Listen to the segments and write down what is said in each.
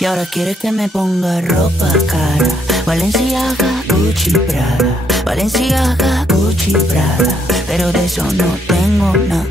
Y ahora quiere que me ponga ropa cara. Valenciaga, Gucci, Prada. Valenciaga, Gucci, Prada. Pero de eso no tengo nada.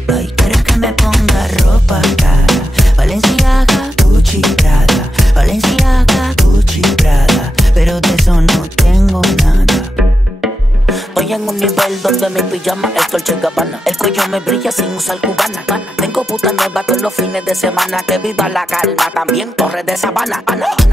Estoy en un nivel donde mi pijama es Dolce Gabbana El cuello me brilla sin usar cubana Tengo puta nueva todos los fines de semana Que viva la calma, también torre de sabana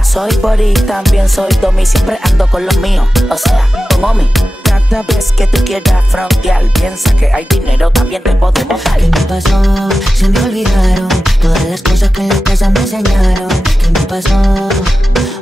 Soy body, también soy domi Siempre ando con los míos, o sea, con mommy Cada vez que tú quieras frontear Piensa que hay dinero, también te podemos dar ¿Qué me pasó? Se me olvidaron todas las cosas que en la casa me enseñaron. ¿Qué me pasó?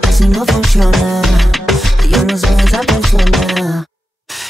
Así no funciona. Yo no soy esa persona.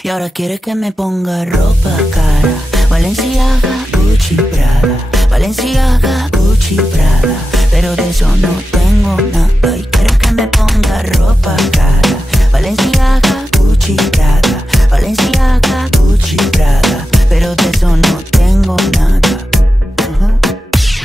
Y ahora quiere que me ponga ropa cara. Valenciaga, Gucci, Prada. Valenciaga, Gucci, Prada. Pero de eso no tengo nada. Y quiere que me ponga ropa cara. Valenciaga, Gucci, Prada. Valenciaga, Gucci, Prada. Pero de eso no tengo nada.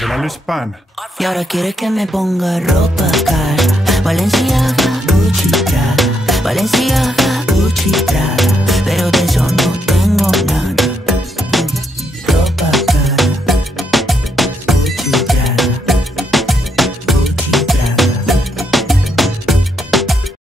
Verano Hispana. Y ahora quiere que me ponga ropa cara.